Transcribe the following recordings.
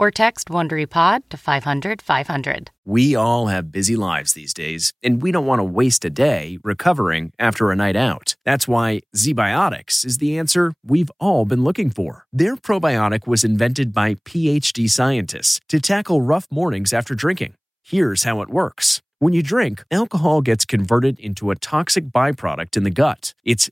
or text WonderyPod to 500 500. We all have busy lives these days, and we don't want to waste a day recovering after a night out. That's why ZBiotics is the answer we've all been looking for. Their probiotic was invented by PhD scientists to tackle rough mornings after drinking. Here's how it works. When you drink, alcohol gets converted into a toxic byproduct in the gut. It's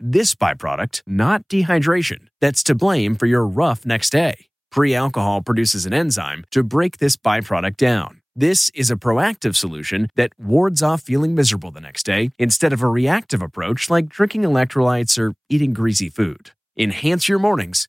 this byproduct, not dehydration, that's to blame for your rough next day. Pre alcohol produces an enzyme to break this byproduct down. This is a proactive solution that wards off feeling miserable the next day instead of a reactive approach like drinking electrolytes or eating greasy food. Enhance your mornings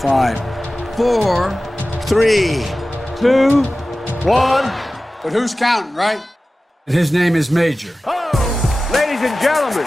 Five, four, three, two, one. But who's counting, right? and his name is Major. Oh, ladies and gentlemen,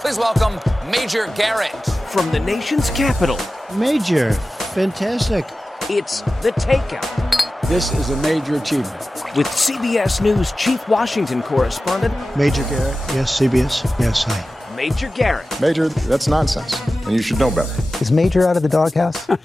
Please welcome Major Garrett. From the nation's capital, Major, fantastic. it's The Takeout. this is a major achievement. With CBS News Chief Washington Correspondent, Major Garrett, yes, CBS, yes, hi. Major Garrett. Major, that's nonsense, and you should know better. Is Major out of the doghouse?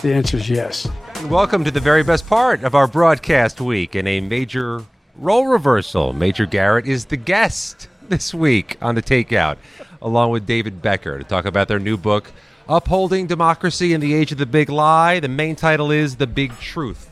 The answer is yes. Welcome to the very best part of our broadcast week and a major role reversal. Major Garrett is the guest this week on the Takeout, along with David Becker, to talk about their new book, Upholding Democracy in the Age of the Big Lie. The main title is The Big Truth.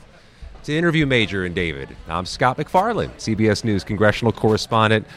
To interview Major and David, I'm Scott MacFarlane, CBS News congressional correspondent,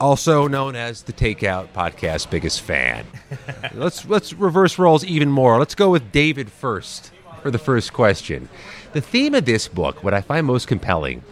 also known as the Takeout podcast biggest fan. let's let's reverse roles even more. Let's go with David first for the first question. The theme of this book, what I find most compelling,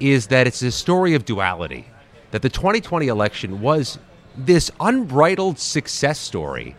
is that it's a story of duality. That the 2020 election was this unbridled success story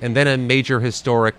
and then a major historic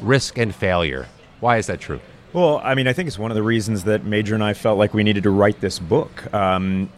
risk and failure. Why is that true? Well, I mean, I think it's one of the reasons that Major and I felt like we needed to write this book. Um,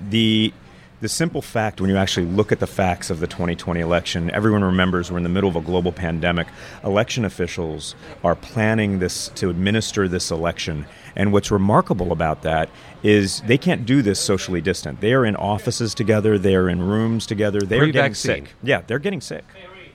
the the simple fact, when you actually look at the facts of the 2020 election, everyone remembers we're in the middle of a global pandemic. Election officials are planning this to administer this election. And what's remarkable about that is they can't do this socially distant. They are in offices together, they are in rooms together, they are getting Pre-vaccine. sick. Yeah, they're getting sick.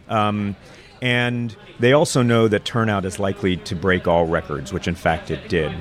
Um, and they also know that turnout is likely to break all records, which in fact it did.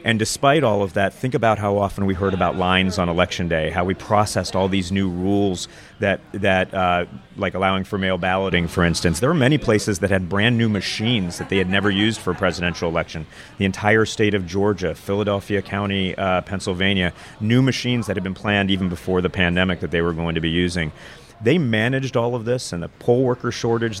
And despite all of that, think about how often we heard about lines on election day, how we processed all these new rules that that uh, like allowing for mail balloting, for instance. There were many places that had brand new machines that they had never used for a presidential election. The entire state of Georgia, Philadelphia County, uh, Pennsylvania, new machines that had been planned even before the pandemic that they were going to be using. They managed all of this and the poll worker shortage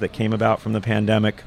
that came about from the pandemic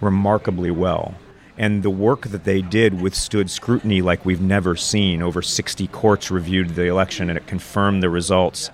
remarkably well. And the work that they did withstood scrutiny like we've never seen. Over 60 courts reviewed the election and it confirmed the results.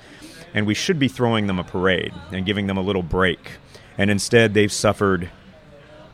And we should be throwing them a parade and giving them a little break. And instead, they've suffered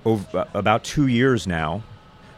over, about two years now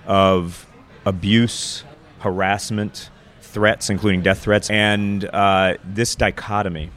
of abuse, harassment, threats, including death threats, and uh, this dichotomy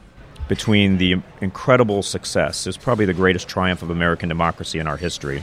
between the incredible success is probably the greatest triumph of American democracy in our history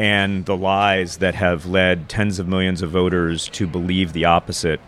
and the lies that have led tens of millions of voters to believe the opposite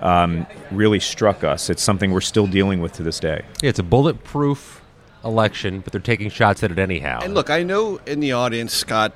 um, really struck us. It's something we're still dealing with to this day. Yeah, it's a bulletproof election, but they're taking shots at it anyhow. And look, I know in the audience, Scott,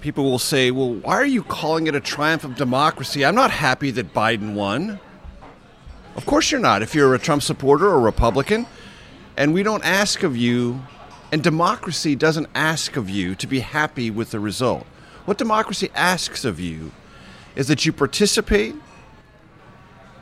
people will say, well, why are you calling it a triumph of democracy? I'm not happy that Biden won. Of course you're not if you're a Trump supporter or Republican. And we don't ask of you, and democracy doesn't ask of you to be happy with the result. What democracy asks of you is that you participate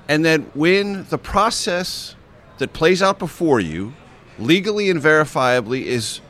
and that when the process that plays out before you, legally and verifiably, is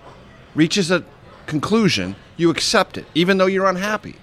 reaches a conclusion, you accept it, even though you're unhappy.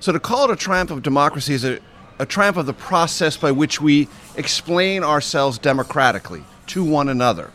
So to call it a triumph of democracy is a, a triumph of the process by which we explain ourselves democratically to one another.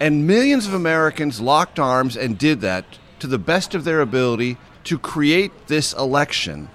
And millions of Americans locked arms and did that to the best of their ability to create this election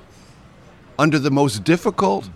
under the most difficult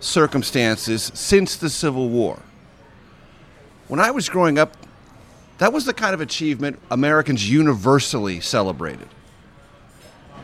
circumstances since the Civil War. When I was growing up, that was the kind of achievement Americans universally celebrated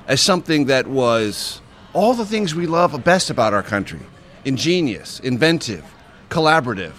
as something that was all the things we love best about our country ingenious, inventive, collaborative.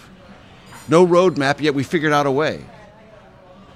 No roadmap, yet we figured out a way.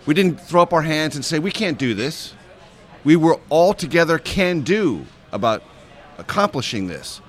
We didn't throw up our hands and say, we can't do this. We were all together can do about accomplishing this.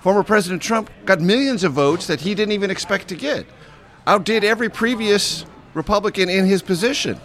Former President Trump got millions of votes that he didn't even expect to get, outdid every previous Republican in his position,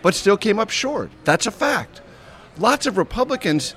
but still came up short. That's a fact. Lots of Republicans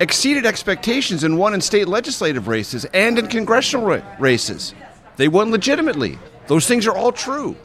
exceeded expectations and won in state legislative races and in congressional races. They won legitimately. Those things are all true.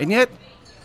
And yet,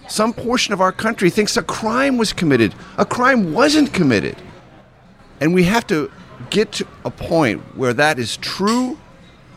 some portion of our country thinks a crime was committed. A crime wasn't committed. And we have to get to a point where that is true.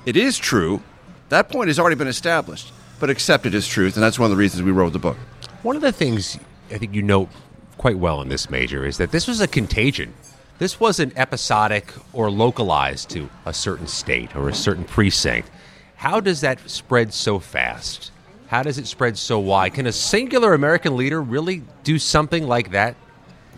It is true. That point has already been established, but accepted as truth. And that's one of the reasons we wrote the book. One of the things I think you note quite well in this major is that this was a contagion. This wasn't episodic or localized to a certain state or a certain precinct. How does that spread so fast? How does it spread so wide? Can a singular American leader really do something like that?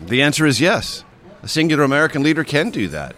The answer is yes. A singular American leader can do that.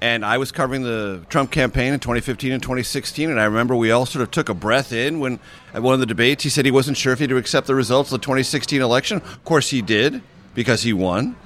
And I was covering the Trump campaign in 2015 and 2016, and I remember we all sort of took a breath in when at one of the debates he said he wasn't sure if he would accept the results of the 2016 election. Of course, he did because he won.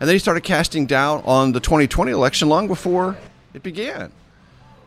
And then he started casting doubt on the 2020 election long before it began,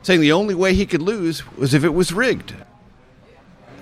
saying the only way he could lose was if it was rigged.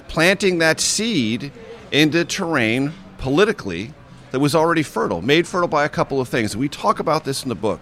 Planting that seed into terrain politically that was already fertile, made fertile by a couple of things. We talk about this in the book.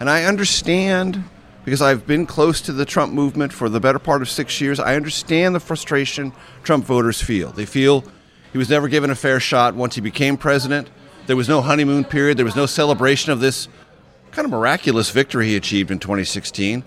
And I understand, because I've been close to the Trump movement for the better part of six years, I understand the frustration Trump voters feel. They feel he was never given a fair shot once he became president. There was no honeymoon period, there was no celebration of this kind of miraculous victory he achieved in 2016.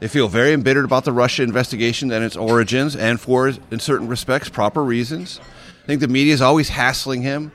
They feel very embittered about the Russia investigation and its origins, and for, in certain respects, proper reasons. I think the media is always hassling him.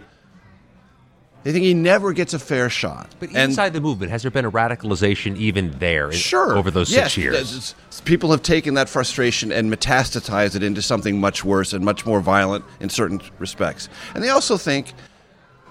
They think he never gets a fair shot. But inside the movement, has there been a radicalization even there sure, over those yes, six years? People have taken that frustration and metastasized it into something much worse and much more violent in certain respects. And they also think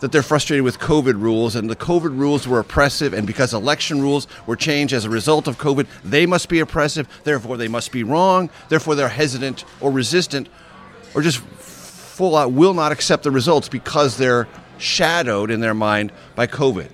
that they're frustrated with COVID rules, and the COVID rules were oppressive, and because election rules were changed as a result of COVID, they must be oppressive, therefore they must be wrong, therefore they're hesitant or resistant, or just full out will not accept the results because they're shadowed in their mind by COVID.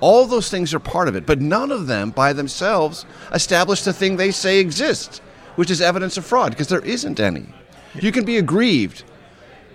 All those things are part of it, but none of them by themselves establish the thing they say exists, which is evidence of fraud, because there isn't any. You can be aggrieved,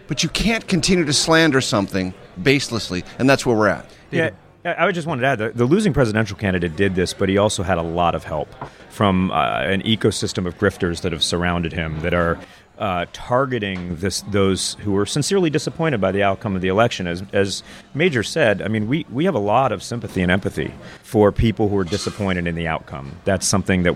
but you can't continue to slander something baselessly, and that's where we're at. Yeah. I would just wanted to add that the losing presidential candidate did this, but he also had a lot of help from uh, an ecosystem of grifters that have surrounded him that are uh, targeting this, those who were sincerely disappointed by the outcome of the election. As, as Major said, I mean, we, we have a lot of sympathy and empathy for people who are disappointed in the outcome. That's something that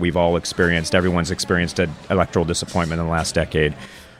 we've all experienced. Everyone's experienced an electoral disappointment in the last decade.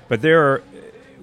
But there are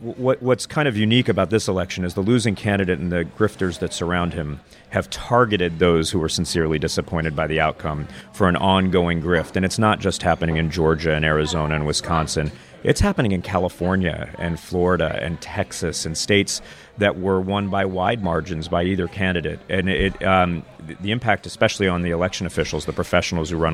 what, what's kind of unique about this election is the losing candidate and the grifters that surround him have targeted those who were sincerely disappointed by the outcome for an ongoing grift. And it's not just happening in Georgia and Arizona and Wisconsin. It's happening in California and Florida and Texas and states that were won by wide margins by either candidate. And it, um, the impact, especially on the election officials, the professionals who run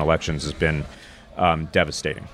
elections, has been um, devastating.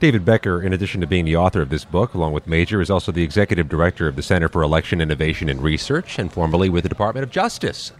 David Becker, in addition to being the author of this book, along with Major, is also the executive director of the Center for Election Innovation and Research, and formerly with the Department of Justice,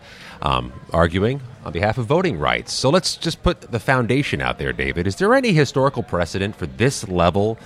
um, arguing on behalf of voting rights. So let's just put the foundation out there, David. Is there any historical precedent for this level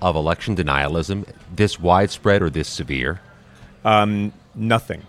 of election denialism, this widespread or this severe? Um, nothing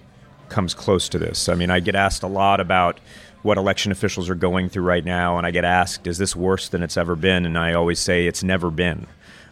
comes close to this. I mean, I get asked a lot about what election officials are going through right now, and I get asked, is this worse than it's ever been? And I always say it's never been.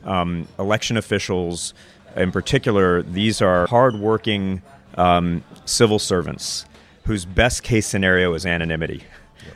Um, election officials, in particular, these are hardworking um, civil servants whose best case scenario is anonymity.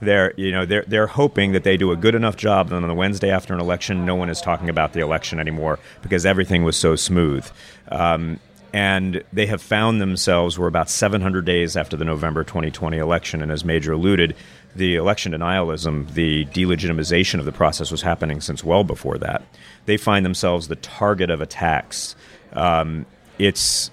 They're, you know, they're, they're hoping that they do a good enough job that on the Wednesday after an election, no one is talking about the election anymore because everything was so smooth. Um, and they have found themselves we're about 700 days after the November 2020 election, and as Major alluded, the election denialism, the delegitimization of the process was happening since well before that. They find themselves the target of attacks. Um, it's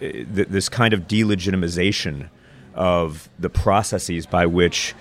th- this kind of delegitimization of the processes by which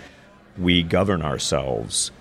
we govern ourselves.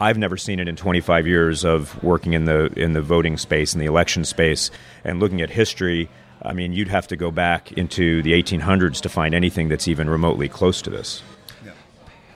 I've never seen it in 25 years of working in the in the voting space in the election space and looking at history I mean, you'd have to go back into the 1800s to find anything that's even remotely close to this.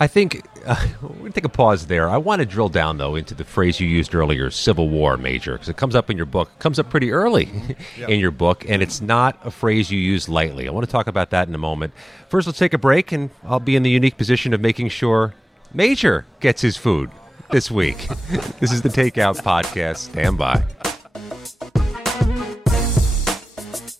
I think uh, we take a pause there. I want to drill down though into the phrase you used earlier, "Civil War," Major, because it comes up in your book. It comes up pretty early yep. in your book, and it's not a phrase you use lightly. I want to talk about that in a moment. First, let's take a break, and I'll be in the unique position of making sure Major gets his food this week. this is the Takeout Podcast. Stand by.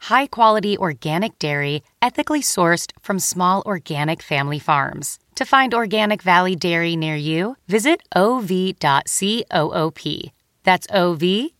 high quality organic dairy, ethically sourced from small organic family farms. To find Organic Valley Dairy near you, visit ov.coop. That's ov.coop.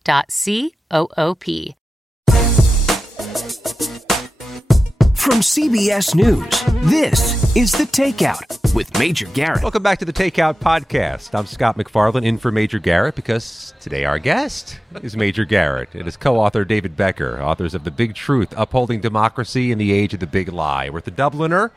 From CBS News, this is The Takeout with Major Garrett. Welcome back to The Takeout Podcast. I'm Scott MacFarlane in for Major Garrett because today our guest is Major Garrett and his co author David Becker, authors of The Big Truth Upholding Democracy in the Age of the Big Lie. We're at the Dubliner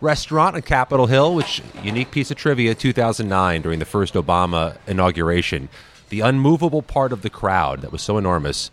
restaurant on Capitol Hill, which unique piece of trivia 2009 during the first Obama inauguration. The unmovable part of the crowd that was so enormous.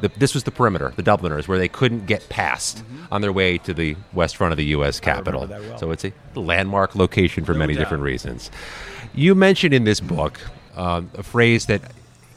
The, this was the perimeter, the Dubliners, where they couldn't get past mm-hmm. on their way to the west front of the U.S. Capitol. Well. So it's a landmark location for no many doubt. different reasons. You mentioned in this book um, a phrase that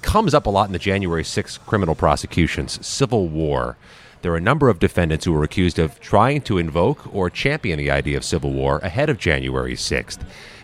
comes up a lot in the January 6th criminal prosecutions civil war. There are a number of defendants who were accused of trying to invoke or champion the idea of civil war ahead of January 6th.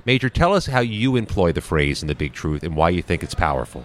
Major, tell us how you employ the phrase in The Big Truth and why you think it's powerful.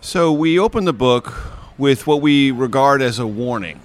So, we open the book with what we regard as a warning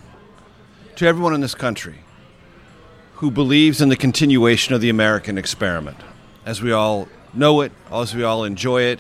to everyone in this country who believes in the continuation of the American experiment. As we all know it, as we all enjoy it,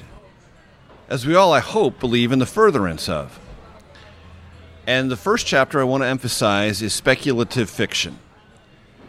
as we all, I hope, believe in the furtherance of. And the first chapter I want to emphasize is speculative fiction.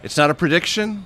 It's not a prediction,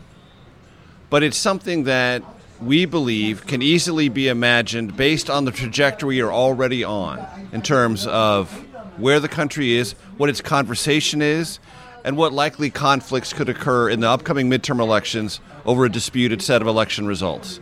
but it's something that we believe can easily be imagined based on the trajectory you're already on in terms of where the country is, what its conversation is, and what likely conflicts could occur in the upcoming midterm elections over a disputed set of election results.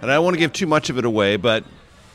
And I don't want to give too much of it away, but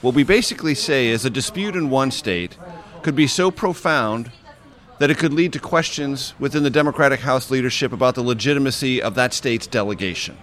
what we basically say is a dispute in one state could be so profound that it could lead to questions within the Democratic House leadership about the legitimacy of that state's delegation.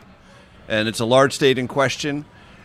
And it's a large state in question,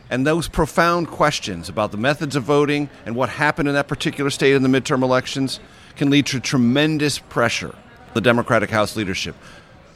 and those profound questions about the methods of voting and what happened in that particular state in the midterm elections can lead to tremendous pressure the Democratic House leadership.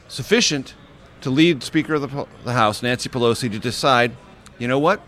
Sufficient to lead Speaker of the, the House, Nancy Pelosi, to decide, you know what?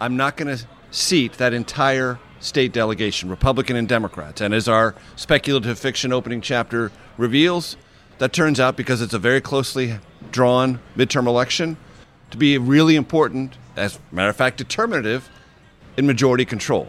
I'm not going to seat that entire state delegation, Republican and Democrats. And as our speculative fiction opening chapter reveals, that turns out because it's a very closely drawn midterm election to be really important, as a matter of fact, determinative in majority control.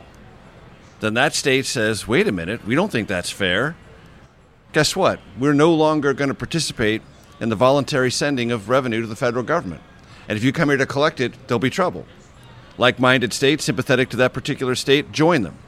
Then that state says, wait a minute, we don't think that's fair. Guess what? We're no longer going to participate in the voluntary sending of revenue to the federal government. And if you come here to collect it, there'll be trouble. Like minded states sympathetic to that particular state join them.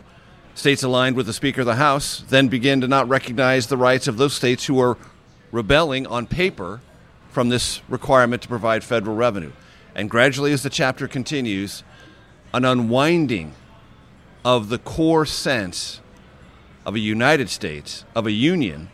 States aligned with the Speaker of the House then begin to not recognize the rights of those states who are rebelling on paper from this requirement to provide federal revenue. And gradually, as the chapter continues, an unwinding of the core sense of a United States, of a union,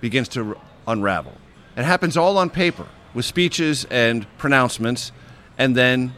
begins to unravel. It happens all on paper with speeches and pronouncements and then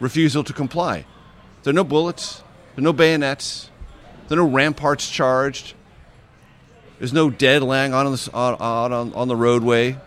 refusal to comply. There are no bullets, there are no bayonets, there are no ramparts charged, there's no dead lying on, on, on, on the roadway,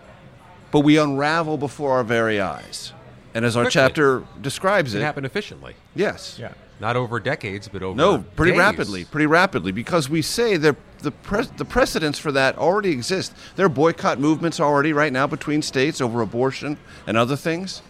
but we unravel before our very eyes. And as our Quickly. chapter describes It it, happened efficiently. yes. Yeah. Not over decades, but over No, pretty days. rapidly, pretty rapidly, because we say that the pres- the precedents for that already exist. There are boycott movements already right now between states over abortion and other things.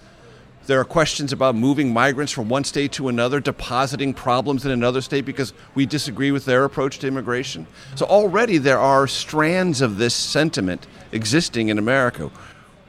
There are questions about moving migrants from one state to another, depositing problems in another state because we disagree with their approach to immigration. So already there are strands of this sentiment existing in America.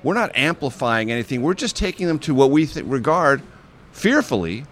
We're not amplifying anything. We're just taking them to what we th- regard fearfully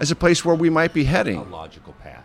as a place where we might be heading. A logical path.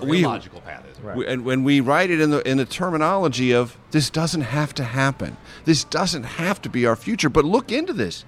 A We- logical path is We- and when we write it in the in the terminology of this doesn't have to happen, this doesn't have to be our future, but look into this.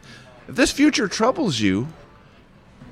If this future troubles you,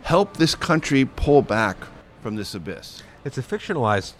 help this country pull back from this abyss. It's a fictionalized,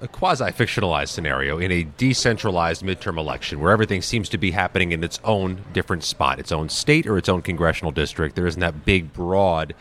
a quasi-fictionalized scenario in a decentralized midterm election where everything seems to be happening in its own different spot, its own state or its own congressional district. There isn't that big, broad,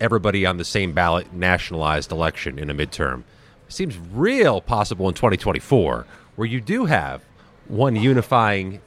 everybody on the same ballot nationalized election in a midterm. It seems real possible in 2024, where you do have one unifying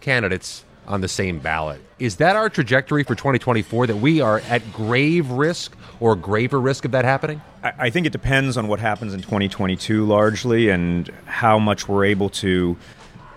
candidates on the same ballot. Is that our trajectory for 2024? That we are at grave risk or graver risk of that happening? I, I think it depends on what happens in 2022 largely and how much we're able to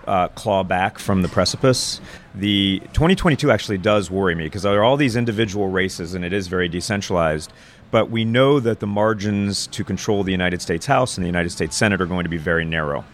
uh, claw back from the precipice. The 2022 actually does worry me because there are all these individual races and it is very decentralized. But we know that the margins to control the United States House and the United States Senate are going to be very narrow.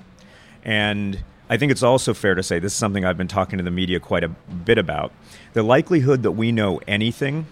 And I think it's also fair to say this is something I've been talking to the media quite a bit about. The likelihood that we know anything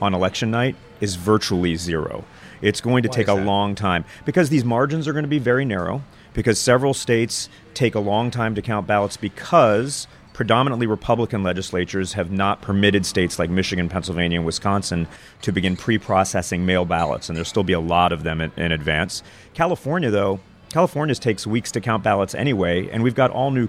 on election night is virtually zero. It's going to Why take a that? long time because these margins are going to be very narrow, because several states take a long time to count ballots because predominantly Republican legislatures have not permitted states like Michigan, Pennsylvania, and Wisconsin to begin pre processing mail ballots, and there'll still be a lot of them in, in advance. California, though, California's takes weeks to count ballots anyway, and we've got all new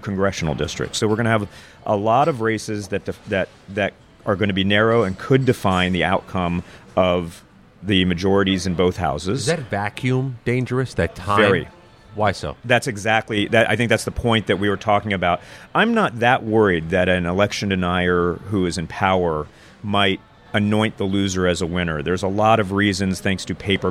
congressional districts. So we're going to have a lot of races that def- that that are going to be narrow and could define the outcome of the majorities in both houses. Is that vacuum dangerous? That time? Very. Why so? That's exactly that. I think that's the point that we were talking about. I'm not that worried that an election denier who is in power might anoint the loser as a winner. There's a lot of reasons, thanks to paper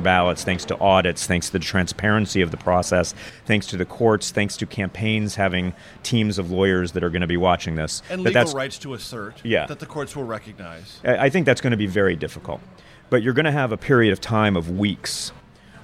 ballots, thanks to audits, thanks to the transparency of the process, thanks to the courts, thanks to campaigns having teams of lawyers that are going to be watching this. And that legal rights to assert Yeah. that the courts will recognize. I think that's going to be very difficult. But you're going to have a period of time of weeks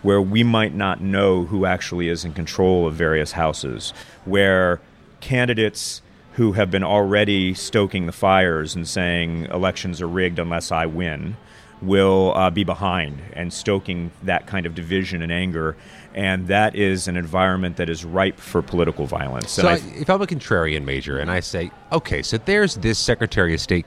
where we might not know who actually is in control of various houses, where candidates who have been already stoking the fires and saying elections are rigged unless I win will uh, be behind and stoking that kind of division and anger. And that is an environment that is ripe for political violence. So, I- if I'm a contrarian major and I say, okay, so there's this Secretary of State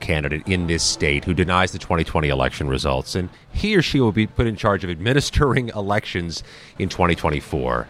candidate in this state who denies the 2020 election results, and he or she will be put in charge of administering elections in 2024.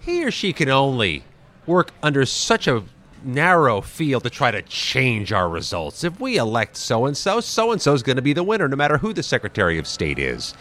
He or she can only work under such a narrow field to try to change our results. If we elect so and so, so and so is going to be the winner, no matter who the Secretary of State is.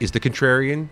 Is the contrarian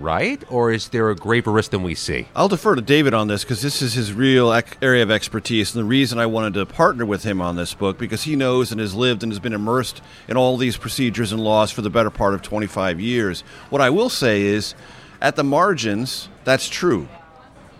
right? Or is there a graver risk than we see? I'll defer to David on this because this is his real area of expertise, and the reason I wanted to partner with him on this book because he knows and has lived and has been immersed in all these procedures and laws for the better part of 25 years. What I will say is, at the margins, that's true.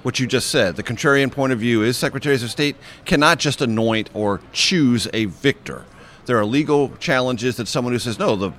What you just said, the contrarian point of view is secretaries of state cannot just anoint or choose a victor. There are legal challenges that someone who says, no, the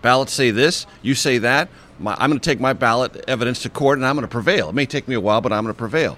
ballots say this, you say that, my, I'm going to take my ballot evidence to court and I'm going to prevail. It may take me a while, but I'm going to prevail.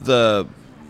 The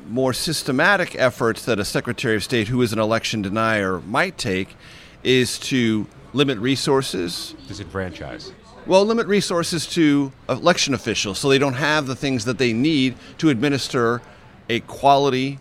more systematic efforts that a Secretary of State who is an election denier might take is to limit resources, disenfranchise. Well, limit resources to election officials so they don't have the things that they need to administer a quality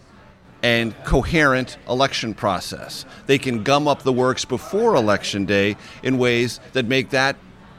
and coherent election process. They can gum up the works before election day in ways that make that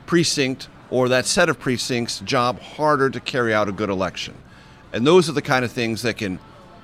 precinct or that set of precincts job harder to carry out a good election. And those are the kind of things that can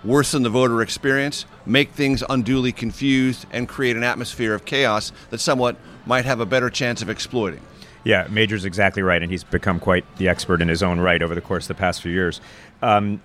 worsen the voter experience, make things unduly confused, and create an atmosphere of chaos that somewhat might have a better chance of exploiting. Yeah, Major's exactly right, and he's become quite the expert in his own right over the course of the past few years. Um,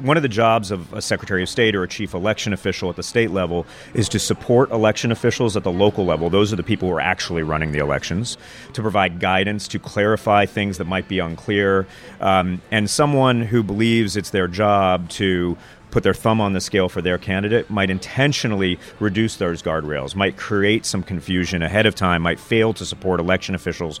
one of the jobs of a Secretary of State or a chief election official at the state level is to support election officials at the local level. Those are the people who are actually running the elections, to provide guidance, to clarify things that might be unclear, um, and someone who believes it's their job to put their thumb on the scale for their candidate might intentionally reduce those guardrails, might create some confusion ahead of time, might fail to support election officials,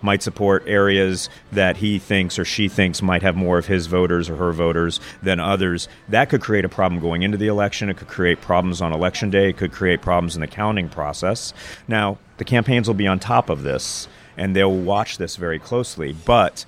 might support areas that he thinks or she thinks might have more of his voters or her voters than others. That could create a problem going into the election. It could create problems on election day. It could create problems in the counting process. Now, the campaigns will be on top of this and they'll watch this very closely, but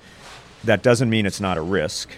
that doesn't mean it's not a risk.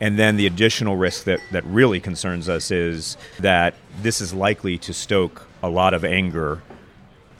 And then the additional risk that, that really concerns us is that this is likely to stoke a lot of anger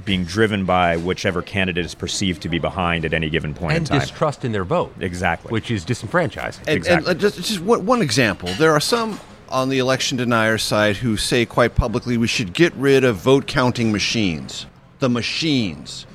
being driven by whichever candidate is perceived to be behind at any given point and in time. distrust in their vote. Exactly. Which is disenfranchising. And, exactly. and uh, just, just one, one example there are some on the election denier side who say quite publicly we should get rid of vote counting machines. The machines.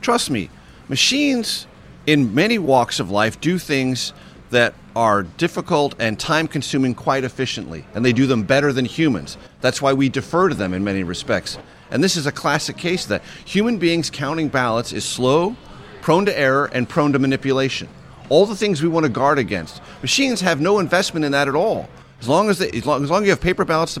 Trust me, machines in many walks of life do things that are difficult and time consuming quite efficiently, and they do them better than humans. That's why we defer to them in many respects. And this is a classic case that human beings counting ballots is slow, prone to error, and prone to manipulation. All the things we want to guard against. Machines have no investment in that at all. As long as, they, as, long, as long as you have paper ballots to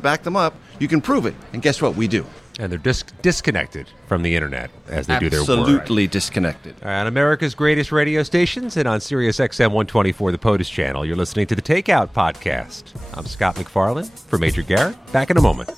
back them up, you can prove it. And guess what? We do. And they're dis- disconnected from the internet as they Absolutely do their work. Absolutely disconnected. On America's greatest radio stations and on Sirius XM 124, the POTUS channel, you're listening to the Takeout Podcast. I'm Scott MacFarlane for Major Garrett. Back in a moment.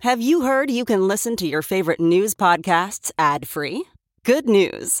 Have you heard you can listen to your favorite news podcasts ad free? Good news.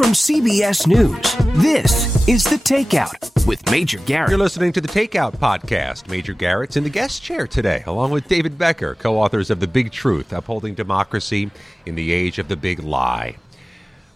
From CBS News, this is The Takeout with Major Garrett. You're listening to the Takeout Podcast. Major Garrett's in the guest chair today, along with David Becker, co authors of The Big Truth Upholding Democracy in the Age of the Big Lie.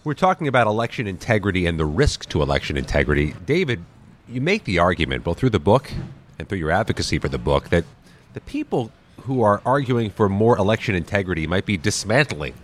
We're talking about election integrity and the risk to election integrity. David, you make the argument, both through the book and through your advocacy for the book, that the people who are arguing for more election integrity might be dismantling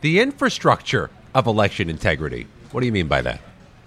the infrastructure of election integrity. What do you mean by that?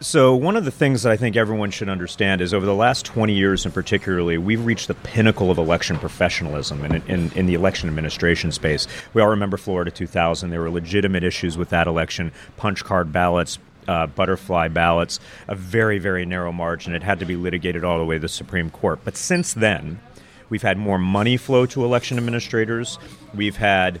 So, one of the things that I think everyone should understand is over the last 20 years, in particularly, we've reached the pinnacle of election professionalism in, in, in, the election administration space. We all remember Florida 2000. There were legitimate issues with that election punch card ballots, uh, butterfly ballots, a very, very narrow margin. It had to be litigated all the way to the Supreme Court. But since then, we've had more money flow to election administrators. We've had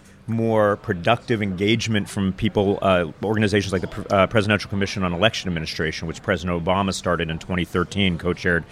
more productive engagement from people, uh, organizations like the uh, Presidential Commission on Election Administration, which President Obama started in 2013, co chaired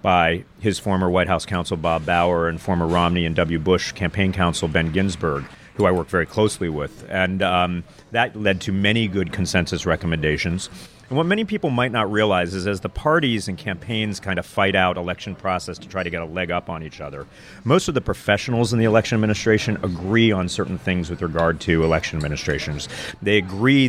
by his former White House counsel Bob Bauer and former Romney and W. Bush campaign counsel Ben Ginsberg, who I work very closely with. And um, that led to many good consensus recommendations. And what many people might not realize is as the parties and campaigns kind of fight out election process to try to get a leg up on each other, most of the professionals in the election administration agree on certain things with regard to election administrations. They agree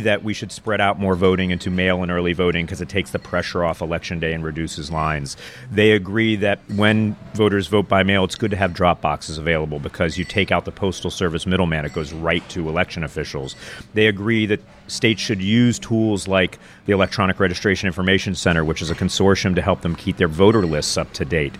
that we should spread out more voting into mail and early voting because it takes the pressure off election day and reduces lines. They agree that when voters vote by mail, it's good to have drop boxes available because you take out the postal service middleman, it goes right to election officials. They agree that states should use tools like the Electronic Registration Information Center, which is a consortium to help them keep their voter lists up to date.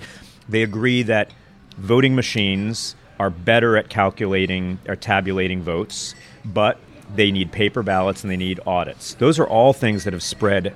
They agree that voting machines are better at calculating or tabulating votes, but they need paper ballots and they need audits. Those are all things that have spread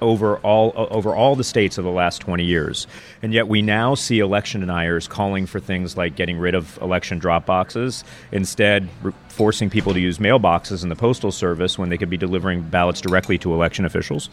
over all uh, over all the states of the last 20 years. And yet we now see election deniers calling for things like getting rid of election drop boxes, instead re- forcing people to use mailboxes in the postal service when they could be delivering ballots directly to election officials.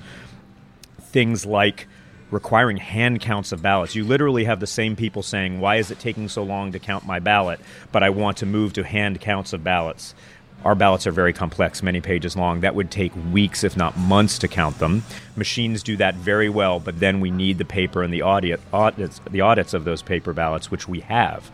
Things like requiring hand counts of ballots. You literally have the same people saying, "Why is it taking so long to count my ballot?" but I want to move to hand counts of ballots. Our ballots are very complex, many pages long. That would take weeks, if not months, to count them. Machines do that very well, but then we need the paper and the audit, audits, the audits of those paper ballots, which we have.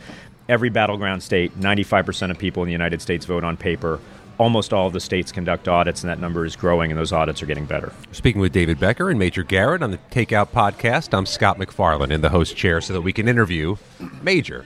Every battleground state, 95% of people in the United States vote on paper. Almost all of the states conduct audits, and that number is growing, and those audits are getting better. Speaking with David Becker and Major Garrett on the Takeout podcast, I'm Scott MacFarlane in the host chair so that we can interview Major.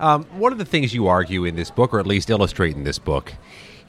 Um, one of the things you argue in this book, or at least illustrate in this book,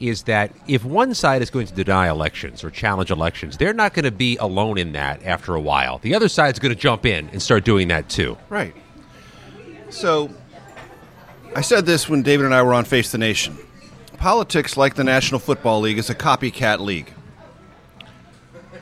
is that if one side is going to deny elections or challenge elections, they're not going to be alone in that after a while. The other side's going to jump in and start doing that too. Right. So, I said this when David and I were on Face the Nation. Politics, like the National Football League, is a copycat league.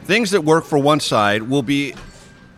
Things that work for one side will be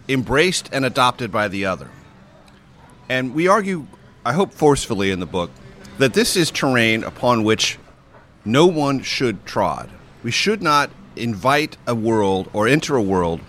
embraced and adopted by the other. And we argue, I hope forcefully in the book, that this is terrain upon which no one should trod. We should not invite a world or enter a world,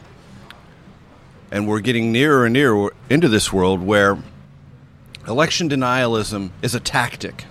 and we're getting nearer and nearer into this world where election denialism is a tactic.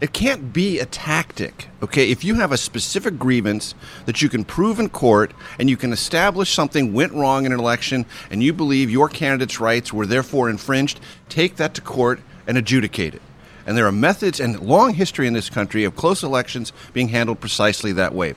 It can't be a tactic, okay? If you have a specific grievance that you can prove in court and you can establish something went wrong in an election and you believe your candidate's rights were therefore infringed, take that to court and adjudicate it. And there are methods and long history in this country of close elections being handled precisely that way.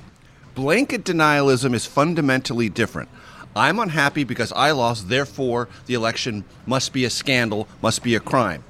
Blanket denialism is fundamentally different. I'm unhappy because I lost, therefore the election must be a scandal, must be a crime.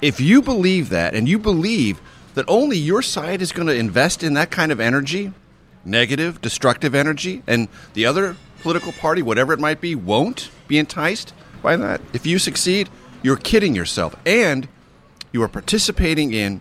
If you believe that and you believe that only your side is going to invest in that kind of energy, negative, destructive energy, and the other political party, whatever it might be, won't be enticed by that, if you succeed, you're kidding yourself. And you are participating in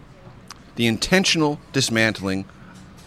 the intentional dismantling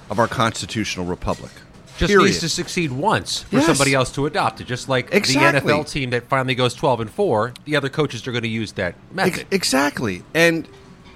of our constitutional republic. Just Period. needs to succeed once for Yes. somebody else to adopt it. Just like Exactly. the NFL team that finally goes twelve and four, the other coaches are going to use that method. Ex- exactly. And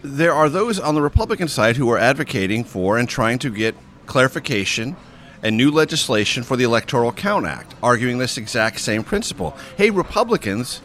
there are those on the Republican side who are advocating for and trying to get clarification and new legislation for the Electoral Count Act, arguing this exact same principle. Hey, Republicans,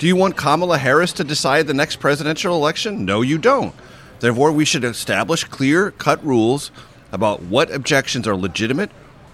do you want Kamala Harris to decide the next presidential election? No, you don't. Therefore, we should establish clear cut rules about what objections are legitimate,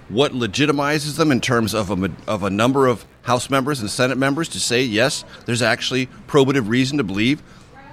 what legitimizes them in terms of a, of a number of House members and Senate members to say, yes, there's actually probative reason to believe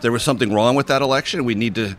there was something wrong with that election and we need to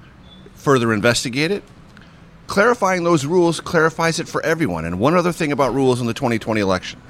further investigate it. Clarifying those rules clarifies it for everyone. And one other thing about rules in the 2020 election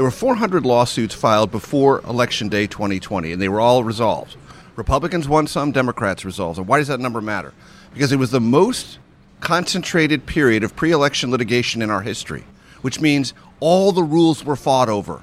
there were 400 lawsuits filed before Election Day 2020, and they were all resolved. Republicans won some, Democrats resolved. And why does that number matter? Because it was the most concentrated period of pre election litigation in our history, which means all the rules were fought over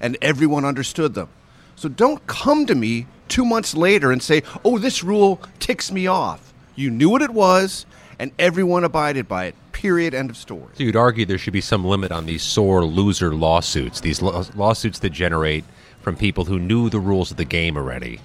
and everyone understood them. So don't come to me two months later and say, oh, this rule ticks me off. You knew what it was, and everyone abided by it. Period. End of story. So you'd argue there should be some limit on these sore loser lawsuits, these law- lawsuits that generate from people who knew the rules of the game already.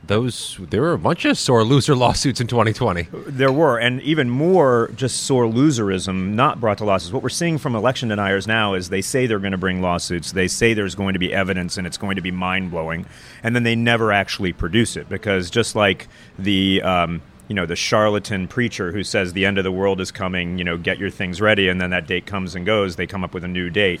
Those there were a bunch of sore loser lawsuits in 2020. There were, and even more just sore loserism not brought to lawsuits. What we're seeing from election deniers now is they say they're going to bring lawsuits, they say there's going to be evidence, and it's going to be mind blowing, and then they never actually produce it because just like the um, you know the charlatan preacher who says the end of the world is coming, you know, get your things ready, and then that date comes and goes. They come up with a new date.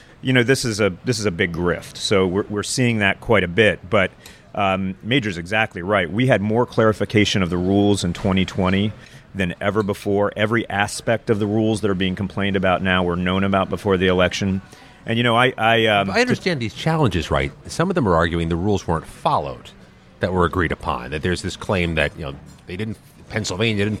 You know, this is a this is a big grift. So we're we're seeing that quite a bit, but. Um, Major's exactly right. We had more clarification of the rules in 2020 than ever before. Every aspect of the rules that are being complained about now were known about before the election. And you know, I I, um, I understand these challenges, right? Some of them are arguing the rules weren't followed that were agreed upon. That there's this claim that you know they didn't Pennsylvania didn't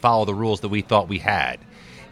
follow the rules that we thought we had.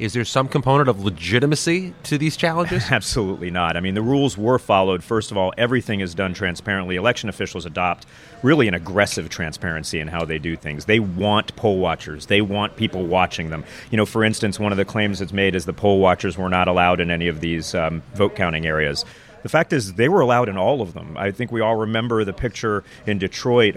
Is there some component of legitimacy to these challenges? Absolutely not. I mean, the rules were followed. First of all, everything is done transparently. Election officials adopt really an aggressive transparency in how they do things. They want poll watchers, they want people watching them. You know, for instance, one of the claims that's made is the poll watchers were not allowed in any of these um, vote counting areas. The fact is, they were allowed in all of them. I think we all remember the picture in Detroit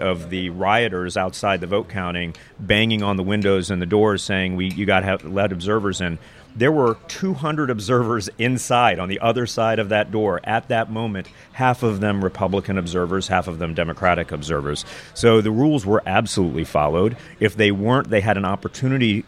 of the rioters outside the vote counting, banging on the windows and the doors, saying, "We, you got to let observers in." There were 200 observers inside on the other side of that door at that moment. Half of them Republican observers, half of them Democratic observers. So the rules were absolutely followed. If they weren't, they had an opportunity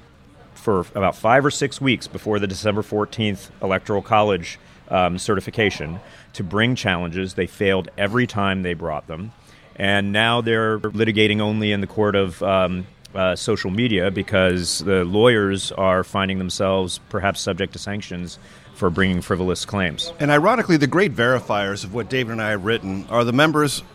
for about five or six weeks before the December 14th Electoral College um, certification to bring challenges. They failed every time they brought them. And now they're litigating only in the court of um, uh, social media because the lawyers are finding themselves perhaps subject to sanctions for bringing frivolous claims. And ironically, the great verifiers of what David and I have written are the members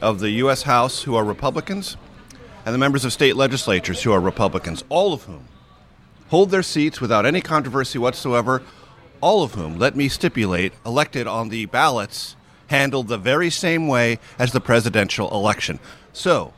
of the U.S. House who are Republicans and the members of state legislatures who are Republicans, all of whom hold their seats without any controversy whatsoever all of whom, let me stipulate, elected on the ballots handled the very same way as the presidential election. So,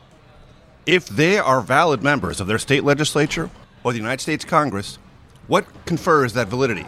if they are valid members of their state legislature or the United States Congress, what confers that validity?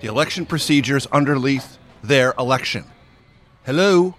The election procedures underneath their election. Hello?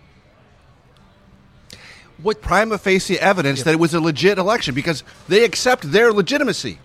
What prima facie evidence that it was a legit election because they accept their legitimacy?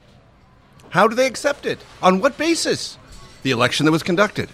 How do they accept it? On what basis? The election that was conducted.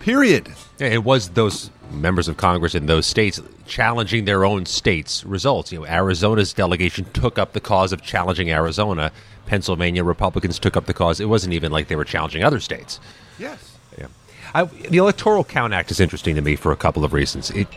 Period. It was those members of Congress in those states challenging their own states' results. You know, Arizona's delegation took up the cause of challenging Arizona. Pennsylvania Republicans took up the cause. It wasn't even like they were challenging other states. Yes. Yeah. I, the Electoral Count Act is interesting to me for a couple of reasons. It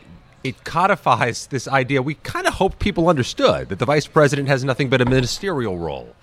it codifies this idea we kind of hoped people understood that the vice president has nothing but a ministerial role.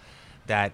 That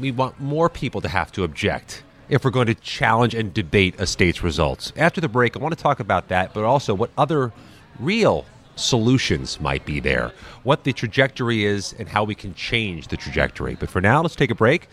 we want more people to have to object if we're going to challenge and debate a state's results. After the break, I want to talk about that, but also what other real solutions might be there, what the trajectory is, and how we can change the trajectory. But for now, let's take a break.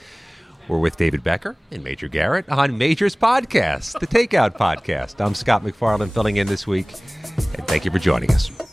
We're with David Becker and Major Garrett on Major's podcast, the Takeout Podcast. I'm Scott MacFarlane filling in this week, and thank you for joining us.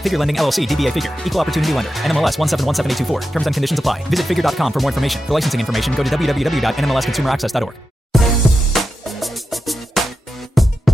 Figure Lending LLC, DBA Figure, Equal Opportunity Lender, NMLS 1717824. Terms and conditions apply. Visit figure.com for more information. For licensing information, go to www.nmlsconsumeraccess.org.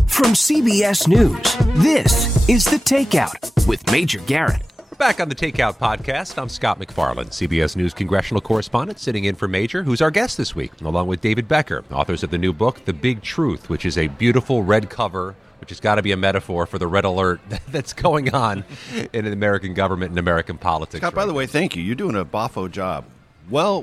From CBS News, this is The Takeout with Major Garrett. Back on the Takeout Podcast, I'm Scott MacFarlane, CBS News congressional correspondent, sitting in for Major, who's our guest this week, along with David Becker, authors of the new book, The Big Truth, which is a beautiful red cover, which has got to be a metaphor for the red alert that's going on in the American government and American politics. Scott, by the way, thank you. You're doing a boffo job. Well,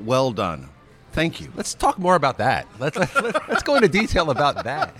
well done. Thank you. Let's talk more about that. Let's let's, let's go into detail about that.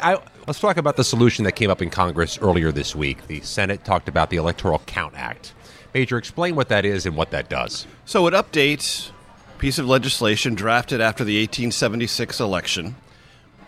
I, let's talk about the solution that came up in Congress earlier this week. The Senate talked about the Electoral Count Act. Major, explain what that is and what that does. So it updates a piece of legislation drafted after the 1876 election.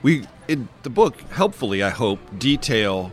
We, in the book, helpfully, I hope, detail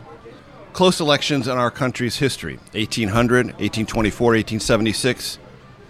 close elections in our country's history 1800, 1824, 1876,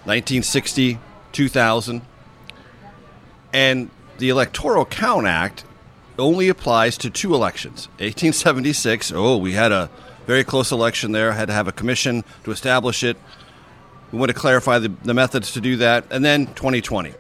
1960, 2000. And the Electoral Count Act only applies to two elections. 1876, oh, we had a very close election there, had to have a commission to establish it. We want to clarify the, the methods to do that. And then 2020,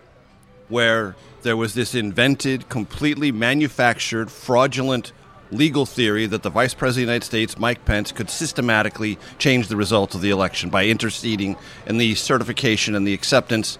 where there was this invented, completely manufactured, fraudulent legal theory that the Vice President of the United States, Mike Pence, could systematically change the results of the election by interceding in the certification and the acceptance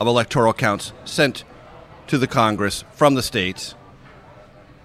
of electoral counts sent to the Congress from the states.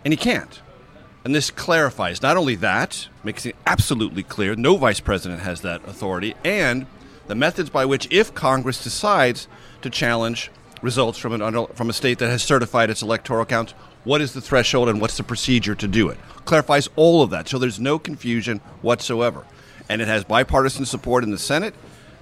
And he can't. And this clarifies not only that, makes it absolutely clear no vice president has that authority, and the methods by which, if Congress decides to challenge results from, an, from a state that has certified its electoral counts, what is the threshold and what's the procedure to do it? Clarifies all of that, so there's no confusion whatsoever. And it has bipartisan support in the Senate.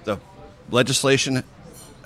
The legislation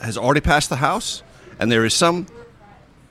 has already passed the House, and there is some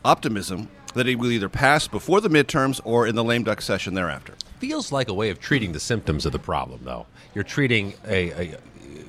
optimism that it will either pass before the midterms or in the lame duck session thereafter. Feels like a way of treating the symptoms of the problem, though. You're treating a, a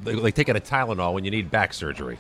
like taking a Tylenol when you need back surgery.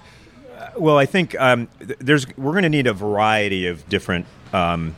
Well, I think um, there's we're going to need a variety of different um,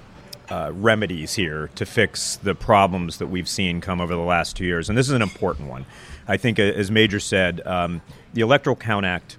uh, remedies here to fix the problems that we've seen come over the last two years, and this is an important one. I think, uh, as Major said, um, the Electoral Count Act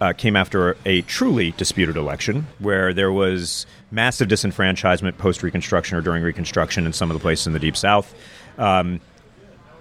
uh, came after a truly disputed election where there was massive disenfranchisement post Reconstruction or during Reconstruction in some of the places in the Deep South. Um,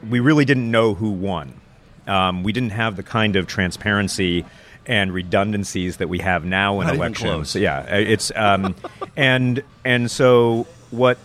we really didn't know who won. Um, we didn't have the kind of transparency and redundancies that we have now in Not elections. Yeah, it's um, and and so what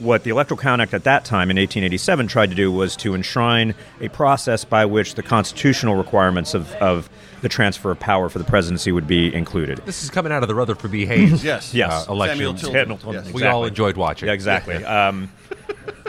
what the Electoral Count Act at that time in 1887 tried to do was to enshrine a process by which the constitutional requirements of, of the transfer of power for the presidency would be included. This is coming out of the Rutherford B. Hayes yes. yes. Uh, election. Samuel Tilden. Yes. We all enjoyed watching. Yeah, exactly. um,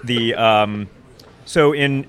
the um, so in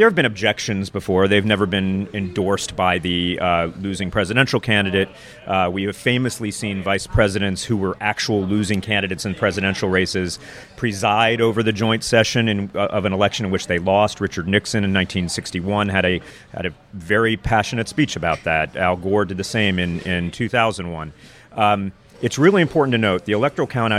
there have been objections before. They've never been endorsed by the uh, losing presidential candidate. Uh, we have famously seen vice presidents who were actual losing candidates in presidential races preside over the joint session in, uh, of an election in which they lost. Richard Nixon in 1961 had a had a very passionate speech about that. Al Gore did the same in in 2001. Um, it's really important to note the Electoral Count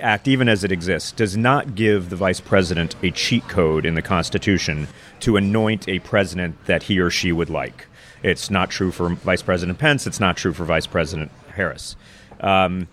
Act, even as it exists, does not give the vice president a cheat code in the Constitution to anoint a president that he or she would like. It's not true for Vice President Pence. It's not true for Vice President Harris. Um,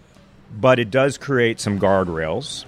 but it does create some guardrails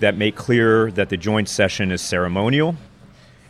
that make clear that the joint session is ceremonial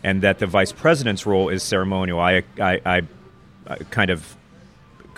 and that the vice president's role is ceremonial. I, I, I, kind of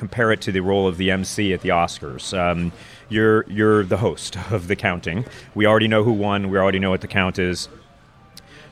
compare it to the role of the MC at the Oscars. Um, you're you're the host of the counting. We already know who won. We already know what the count is.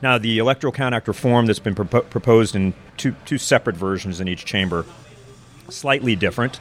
Now, the Electoral Count Act reform that's been propo- proposed in two two separate versions in each chamber, slightly different,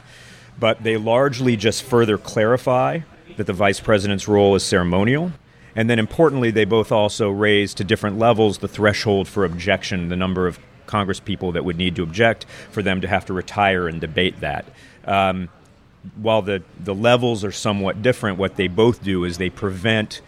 but they largely just further clarify that the vice president's role is ceremonial. And then importantly, they both also raise to different levels the threshold for objection, the number of Congress people that would need to object for them to have to retire and debate that. Um, while the, the levels are somewhat different, what they both do is they prevent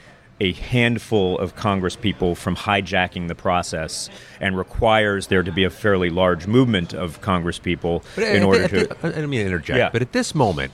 a handful of Congress people from hijacking the process and requires there to be a fairly large movement of Congress people But in order the- to. the- I don't mean to interject, Yeah. but at this moment,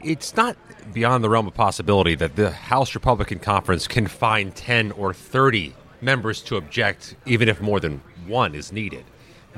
it's not beyond the realm of possibility that the House Republican Conference can find 10 or 30 members to object, even if more than one is needed.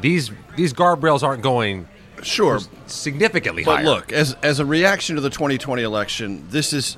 These these guardrails aren't going sure significantly But higher. look, as as a reaction to the 2020 election, this is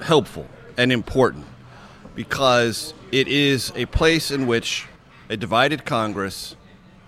helpful and important because it is a place in which a divided Congress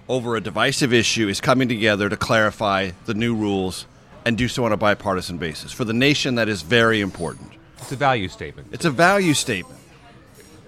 over a divisive issue is coming together to clarify the new rules and do so on a bipartisan basis. For the nation, that is very important. It's a value statement. It's a value statement.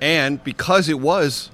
And because it was,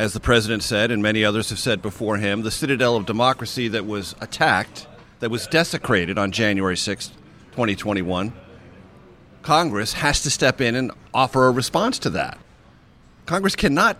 as the president said, and many others have said before him, the citadel of democracy that was attacked, that was desecrated on January 6th, 2021, Congress has to step in and offer a response to that. Congress cannot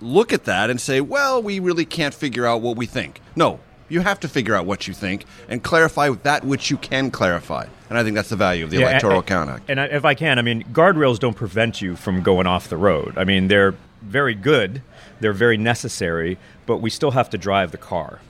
look at that and say, well, we really can't figure out what we think. No, you have to figure out what you think and clarify that which you can clarify. And I think that's the value of the Yeah, Electoral and- Count Act. And if I can, I mean, guardrails don't prevent you from going off the road. I mean, they're very good, they're very necessary, but we still have to drive the car.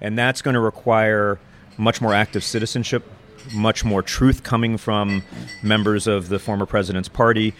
And that's going to require much more active citizenship, much more truth coming from members of the former president's party.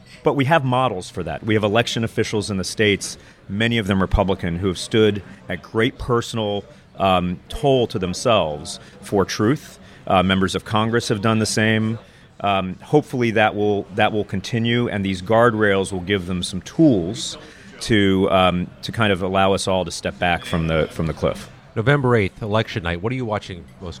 But we have models for that. We have election officials in the states, many of them Republican, who have stood at great personal um, toll to themselves for truth. Uh, members of Congress have done the same. Um, hopefully, that will that will continue, and these guardrails will give them some tools to um, to kind of allow us all to step back from the from the cliff. November 8th, election night. What are you watching most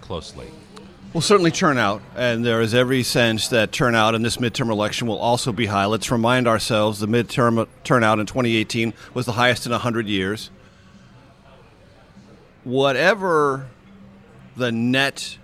closely? Well, certainly turnout, and there is every sense that turnout in this midterm election will also be high. Let's remind ourselves the midterm turnout in 2018 was the highest in 100 years. Whatever the net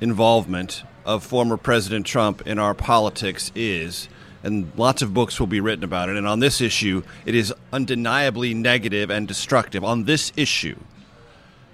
involvement of former President Trump in our politics is, and lots of books will be written about it, and on this issue, it is undeniably negative and destructive. On this issue,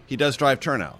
he does drive turnout.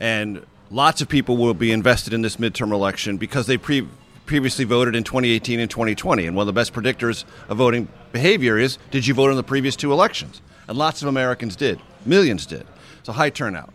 And lots of people will be invested in this midterm election because they pre- previously voted in 2018 and 2020. And one of the best predictors of voting behavior is did you vote in the previous two elections? And lots of Americans did, millions did. It's a high turnout.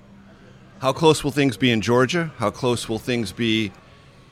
How close will things be in Georgia? How close will things be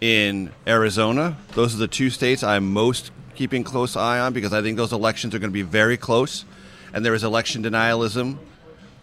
in Arizona? Those are the two states I'm most keeping close eye on because I think those elections are going to be very close. And there is election denialism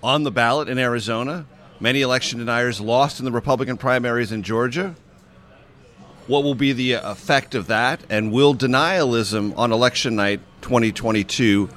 on the ballot in Arizona. Many election deniers lost in the Republican primaries in Georgia. What will be the effect of that? And will denialism on election night 2022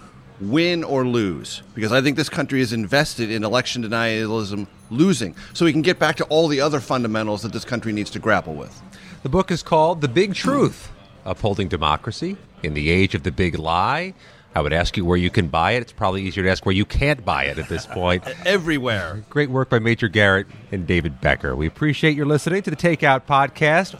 win or lose? Because I think this country is invested in election denialism losing so we can get back to all the other fundamentals that this country needs to grapple with. The book is called The Big Truth Upholding Democracy in the Age of the Big Lie. I would ask you where you can buy it. It's probably easier to ask where you can't buy it at this point. Everywhere. Great work by Major Garrett and David Becker. We appreciate your listening to the Takeout Podcast.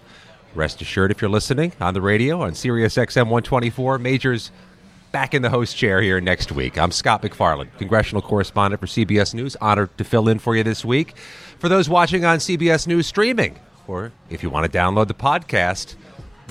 Rest assured, if you're listening on the radio on Sirius XM 124, Major's back in the host chair here next week. I'm Scott MacFarlane, congressional correspondent for CBS News. Honored to fill in for you this week. For those watching on CBS News streaming, or if you want to download the podcast,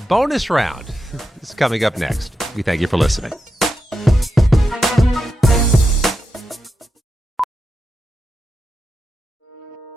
bonus round is coming up next. We thank you for listening.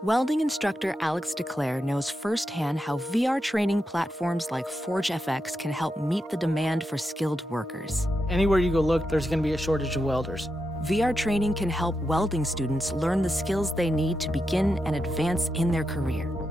Welding instructor Alex DeClaire knows firsthand how VR training platforms like ForgeFX can help meet the demand for skilled workers. Anywhere you go look, there's going to be a shortage of welders. VR training can help welding students learn the skills they need to begin and advance in their career.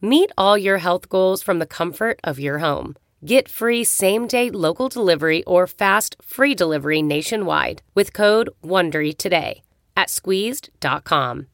Meet all your health goals from the comfort of your home. Get free same day local delivery or fast free delivery nationwide with code WONDERY today at squeezed.com.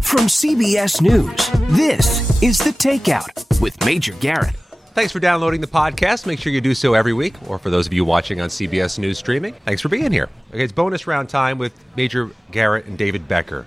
From CBS News, this is The Takeout with Major Garrett. Thanks for downloading the podcast. Make sure you do so every week. Or for those of you watching on CBS News streaming, thanks for being here. Okay, it's bonus round time with Major Garrett and David Becker.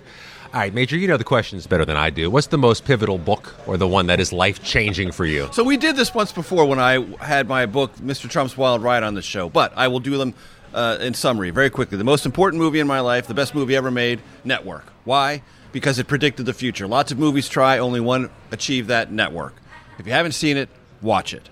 All right, Major, you know the questions better than I do. What's the most pivotal book or the one that is life changing for you? So we did this once before when I had my book, Mr. Trump's Wild Ride, on the show, but I will do them uh, in summary, very quickly, the most important movie in my life, the best movie ever made, Network. Why? Because it predicted the future. Lots of movies try, only one achieved that. Network. If you haven't seen it, watch it.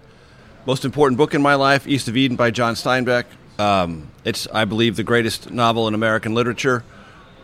Most important book in my life, East of Eden by John Steinbeck. Um, it's, I believe, the greatest novel in American literature.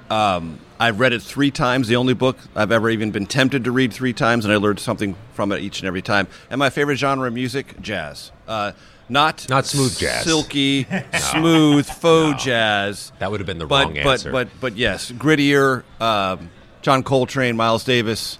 Um, I've read it three times, the only book I've ever even been tempted to read three times, and I learned something from it each and every time. And my favorite genre of music, jazz. Uh, not Not smooth jazz. silky, smooth, faux jazz. That would have been the but, wrong but, answer. But but yes, grittier. Um, John Coltrane, Miles Davis.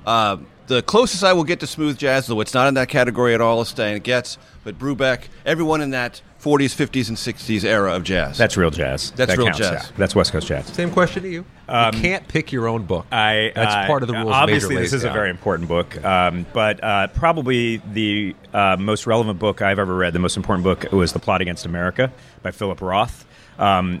Uh, the closest I will get to smooth jazz, though it's not in that category at all, is Stan Getz, but Brubeck, everyone in that 40s, 50s, and 60s era of jazz. That's real jazz. That's That real counts, jazz. yeah. That's West Coast jazz. Same question to you. Um, you can't pick your own book. I That's uh, part of the rules. Obviously, Major this lays is a very important book, um, but uh, probably the uh, most relevant book I've ever read, the most important book, was *The Plot Against America* by Philip Roth. Um,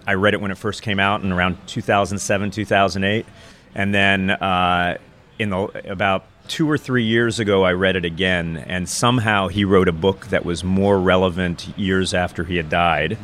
I read it when it first came out in around 2007, 2008, and then uh, in the about two or three years ago, I read it again, and somehow he wrote a book that was more relevant years after he had died,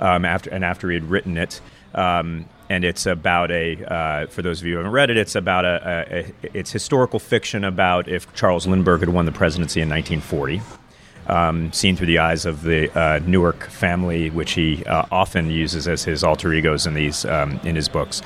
um, after and after he had written it. Um, and it's about a, uh, for those of you who haven't read it, it's about a, a, a, it's historical fiction about if Charles Lindbergh had won the presidency in 1940. Um, seen through the eyes of the uh, Newark family, which he uh, often uses as his alter egos in these um, in his books.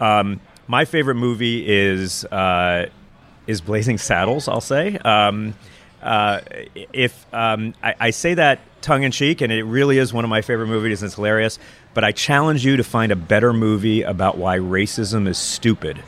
Um, my favorite movie is uh, is Blazing Saddles. I'll say. Um, uh, if um, I, I say that tongue in cheek, and it really is one of my favorite movies, and it's hilarious. But I challenge you to find a better movie about why racism is stupid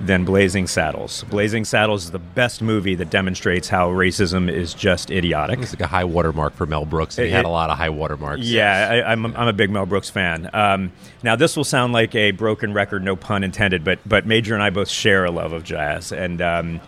than Blazing Saddles. Blazing Saddles is the best movie that demonstrates how racism is just idiotic. It's like a high watermark for Mel Brooks. and He It- had a lot of high watermarks. Yeah, I, I'm, a, I'm a big Mel Brooks fan. Um, now, this will sound like a broken record, no pun intended, but but Major and I both share a love of jazz, and um,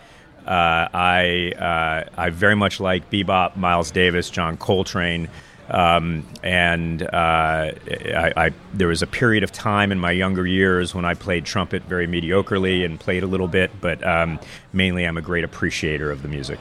uh, I uh, I very much like bebop, Miles Davis, John Coltrane. Um, and uh, I, I, there was a period of time in my younger years when I played trumpet very mediocrely and played a little bit, but um, mainly I'm a great appreciator of the music.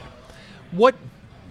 What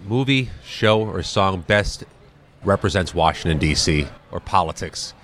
movie, show, or song best represents Washington D.C. or politics?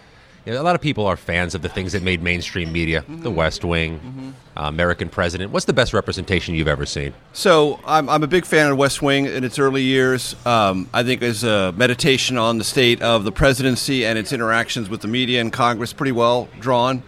You know, a lot of people are fans of the things that made mainstream media, The West Wing, uh, American President. What's the best representation you've ever seen? So I'm, I'm a big fan of West Wing in its early years. Um, I think as a meditation on the state of the presidency and its interactions with the media and Congress, pretty well drawn.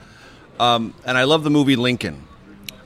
Um, and I love the movie Lincoln.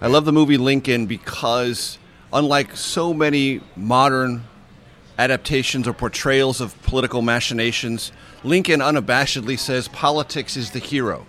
I love the movie Lincoln because, unlike so many modern adaptations or portrayals of political machinations, Lincoln unabashedly says politics is the hero.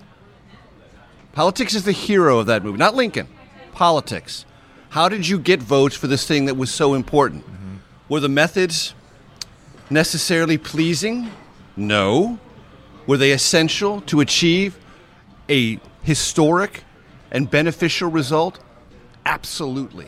Politics is the hero of that movie, not Lincoln. Politics. How did you get votes for this thing that was so important? Mm-hmm. Were the methods necessarily pleasing? No. Were they essential to achieve a historic and beneficial result? Absolutely.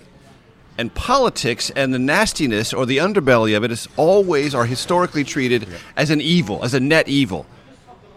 And politics and the nastiness or the underbelly of it is always are historically treated as an evil, as a net evil.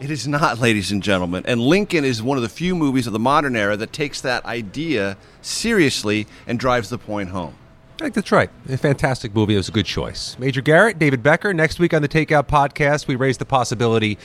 It is not, ladies and gentlemen. And Lincoln is one of the few movies of the modern era that takes that idea seriously and drives the point home. I think that's right. A fantastic movie. It was a good choice. Major Garrett, David Becker. Next week on the Takeout Podcast, we raise the possibility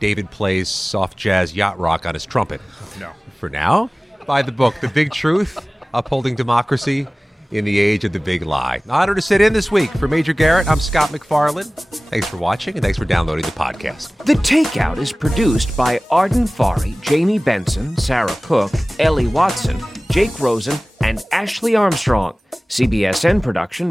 David plays soft jazz yacht rock on his trumpet. No. For now, buy the book, The Big Truth Upholding Democracy in the Age of the Big Lie. Honor to sit in this week. For Major Garrett, I'm Scott MacFarlane. Thanks for watching and thanks for downloading the podcast. The Takeout is produced by Arden Farhi, Jamie Benson, Sarah Cook, Ellie Watson, Jake Rosen, and Ashley Armstrong. CBSN production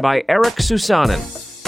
by Eric Susanen.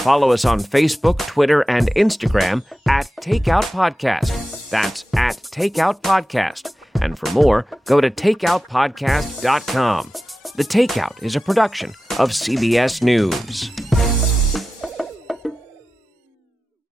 Follow us on Facebook, Twitter, and Instagram at Takeout Podcast. That's at Takeout Podcast. And for more, go to takeoutpodcast.com. The Takeout is a production of CBS News.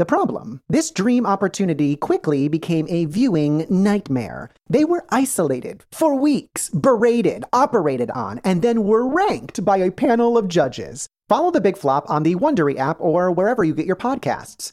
The problem this dream opportunity quickly became a viewing nightmare. They were isolated for weeks, berated, operated on, and then were ranked by a panel of judges. Follow the big flop on the Wondery app or wherever you get your podcasts.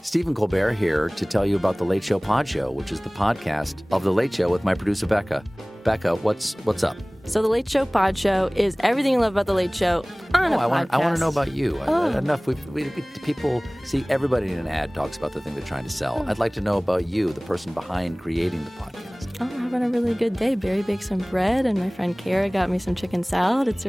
Stephen Colbert here to tell you about the Late Show Pod Show, which is the podcast of the Late Show with my producer Becca. Becca, what's what's up? So the Late Show Pod Show is everything you love about the Late Show on Oh, a I want podcast. I want to know about you. I- Oh. enough. We, we, we, people see everybody in an ad talks about the thing they're trying to sell. Oh. I'd like to know about you, the person behind creating the podcast. Oh, I'm having a really good day. Barry baked some bread, and my friend Kara got me some chicken salad. It's a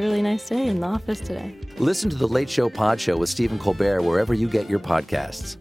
really nice day in the office today. Listen to the Late Show Pod Show with Stephen Colbert wherever you get your podcasts.